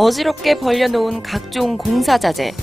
어지럽게 벌려놓은 각종 공사자재.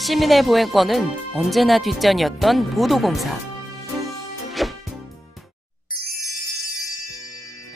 시민의 보행권은 언제나 뒷전이었던 보도공사.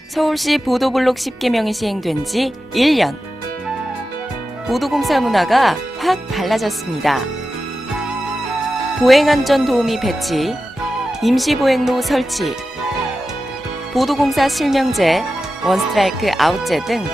서울시 보도블록 10개명이 시행된 지 1년. 보도공사 문화가 확 달라졌습니다. 보행안전 도우미 배치, 임시보행로 설치, 보도공사 실명제, 원스트라이크 아웃제 등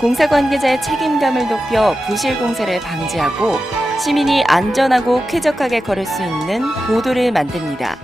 공사 관계자의 책임감을 높여 부실 공사를 방지하고 시민이 안전하고 쾌적하게 걸을 수 있는 보도를 만듭니다.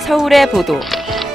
서울의 보도.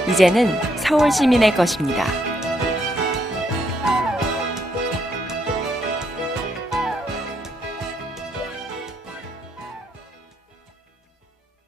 이제는 서울 시민의 것입니다.